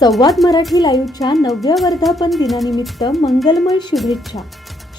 संवाद मराठी लाईव्हच्या नवव्या वर्धापन दिनानिमित्त मंगलमय शुभेच्छा.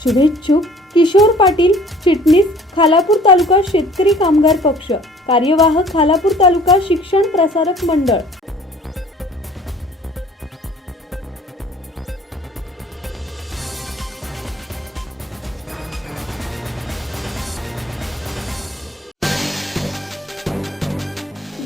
शुभेच्छुक किशोर पाटील चिटणीस खालापूर तालुका शेतकरी कामगार पक्ष कार्यवाहक खालापूर तालुका शिक्षण प्रसारक मंडळ.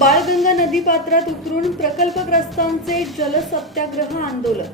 बाळगंगा नदी पात्रात उतरून प्रकल्पग्रस्तांचे जलसत्याग्रह आंदोलन.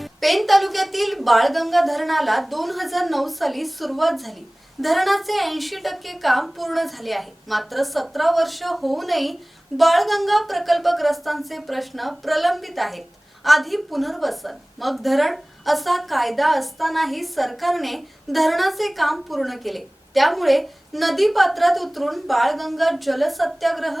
पेन तालुक्यातील बाळगंगा धरणाला दोन हजार नऊ साली सुरुवात झाली. धरणाचे ऐंशी टक्के काम पूर्ण झाले आहे. मात्र सतरा वर्ष होऊनही बाळगंगा प्रकल्पग्रस्तांचे प्रश्न प्रलंबित आहेत. आधी पुनर्वसन मग धरण असा कायदा असतानाही सरकारने धरणाचे काम पूर्ण केले. त्यामुळे नदी पात्रात उतरून बाळगंगा जलसत्याग्रह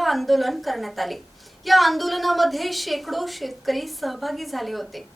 आंदोलन करण्यात आले. या आंदोलनामध्ये शेकडो शेतकरी सहभागी झाले होते.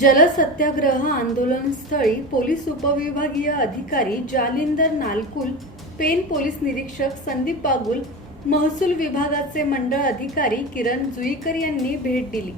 जलसत्याग्रह आंदोलन स्थळी पोलीस उपविभागीय अधिकारी जालिंदर नालकुल पेन पोलीस निरीक्षक संदीप बागुल महसूल विभागाचे मंडळ अधिकारी किरण जुईकर यांनी भेट दिली.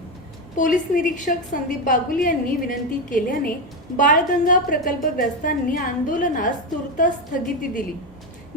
पोलीस निरीक्षक संदीप बागुल यांनी विनंती केल्याने बाळगंगा प्रकल्पग्रस्तांनी आंदोलनास तुर्त स्थगिती दिली.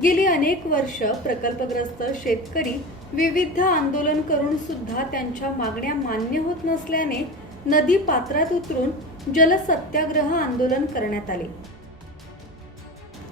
गेली अनेक वर्ष प्रकल्पग्रस्त शेतकरी विविध आंदोलन करून सुद्धा त्यांच्या मागण्या मान्य होत नसल्याने नदी पात्रात उतरून जलसत्याग्रह आंदोलन करण्यात आले.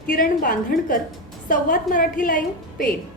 किरण बांधणकर संवाद मराठी लाईव्ह पेठ.